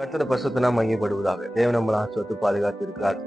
கர்த்தருடைய பசுத்தனா மையப்படுவதாக தேவன் நம்மளை சொத்து பாதுகாத்து இருக்கிறார்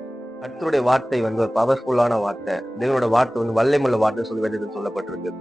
கத்தருடைய வார்த்தை வந்து ஒரு பவர்ஃபுல்லான வார்த்தை. தேவனோட வார்த்தை வந்து வல்லமுள்ள வார்த்தை சொல்லி வேண்டியது சொல்லப்பட்டிருக்கு.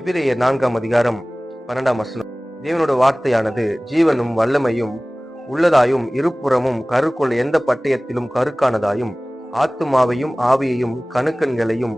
இபிரேயர் நான்காம் அதிகாரம் பன்னெண்டாம் வசனம். தேவனோட வார்த்தையானது ஜீவனும் வல்லமையும் உள்ளதாயும் இருபுறமும் கருக்குள் எந்த பட்டயத்திலும் கருக்கானதாயும் ஆத்துமாவையும் ஆவியையும் கணுக்கண்களையும்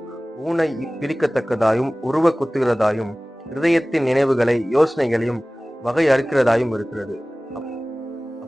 ஊனை பிரிக்கத்தக்கதாயும் உருவ குத்துகிறதாயும் இருதயத்தின் நினைவுகளை யோசனைகளையும் வகை அறுக்கிறதாயும் இருக்கிறது.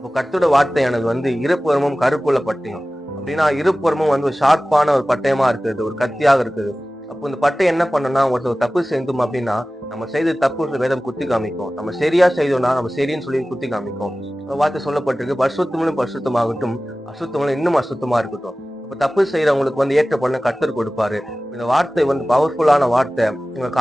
அப்ப- அப்போ கர்த்தரோட வார்த்தையானது வந்து இருப்புறமும் கருக்குள்ள பட்டயம் அப்படின்னா இருப்புறமும் வந்து ஒரு ஷார்ப்பான ஒரு பட்டயமா இருக்குது ஒரு கத்தியாக இருக்குது. அப்போ இந்த பட்டை என்ன பண்ணோம்னா ஒருத்தர் தப்பு செய்தோம் அப்படின்னா நம்ம செய்த தப்பு வேதம் குத்தி காமிக்கும். நம்ம சரியா செய்தோம்னா நம்ம சரின்னு சொல்லி குத்தி காமிக்கும். வார்த்தை சொல்லப்பட்டிருக்கு பரிசுத்தமும் பரிசுத்தமாகட்டும் அசுத்தமும் இன்னும் அசுத்தமா இருக்கட்டும். இப்ப தப்பு செய்யறவங்களுக்கு வந்து ஏற்ற பலனை கத்தர் கொடுப்பாரு. இந்த வார்த்தை வந்து பவர்ஃபுல்லான வார்த்தை. இவங்க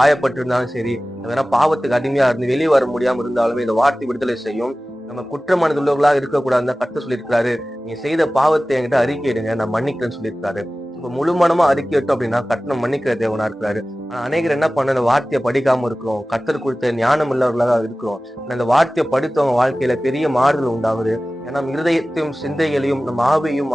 காயப்பட்டிருந்தாலும் சரி வேணா பாவத்துக்கு அடிமையா இருந்து வெளியே வர முடியாம இருந்தாலுமே இந்த வார்த்தை விடுதலை செய்யும். நம்ம குற்றமானது உள்ளவர்களாக இருக்கக்கூடாதுன்னு கட்ட சொல்லியிருக்கிறாரு. நீ செய்த பாவத்தை என்கிட்ட அறிக்கையிடுங்க நான் மன்னிக்கிறேன்னு சொல்லியிருக்காரு இப்ப முழுமனமா அறிக்கையிட்டோம் அப்படின்னா கட்டணம் மன்னிக்கிற தேவனா இருக்கிறாரு. ஆனா அநேகர் என்ன பண்ண வார்த்தையை படிக்காம இருக்கிறோம். கத்தர் கொடுத்த ஞானம் உள்ளவர்களாக இருக்கிறோம். அந்த வார்த்தையை படித்தவங்க வாழ்க்கையில பெரிய மாறுதல் உண்டாகுது. ஏன்னா இருதயத்தையும் சிந்தைகளையும் நம்ம ஆவியும்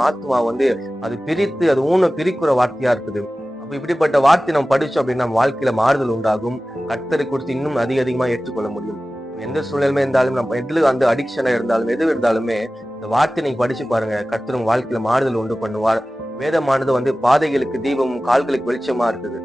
ஆத்மா வந்து அது பிரித்து அது ஊன பிரிக்கிற வார்த்தையா இருக்குது. அப்ப இப்படிப்பட்ட வார்த்தை நம்ம படிச்சோம் அப்படின்னா நம்ம வாழ்க்கையில மாறுதல் உண்டாகும். கத்தரை குறித்து இன்னும் அதிக அதிகமா ஏற்றுக்கொள்ள முடியும். எந்த சூழ்நிலையுமே இருந்தாலும் நம்ம எதுல வந்து அடிக்ஷனா இருந்தாலும் எது இருந்தாலுமே இந்த வார்த்தை நீங்க படிச்சு பாருங்க. கர்த்தரும் வாழ்க்கையில மாறுதல் உண்டு பண்ணுவார். வேதமானது வந்து பாதைகளுக்கு தீபமும் கால்களுக்கு வெளிச்சமா இருக்குது.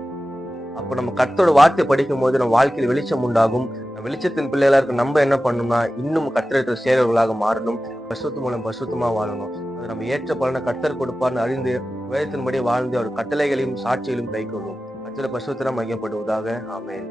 அப்போ நம்ம கர்த்தரோட வார்த்தை படிக்கும் போது நம்ம வாழ்க்கையில் வெளிச்சம் உண்டாகும். வெளிச்சத்தின் பிள்ளைகளா இருக்க நம்ம என்ன பண்ணணும்னா இன்னும் கர்த்தரத்தில் சேரவர்களாக மாறணும். பசுத்து மூலம் பசுத்தமா வாழணும். அது நம்ம ஏற்ற பலனை கர்த்தர் கொடுப்பார்னு அறிந்து வேதத்தின்படி வாழ்ந்து அவர் கட்டளைகளையும் சாட்சிகளையும் கை கொள்ளும் கர்த்தர பசுத்தரம் மையப்படுவதாக ஆமேன்.